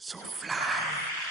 So fly.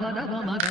da da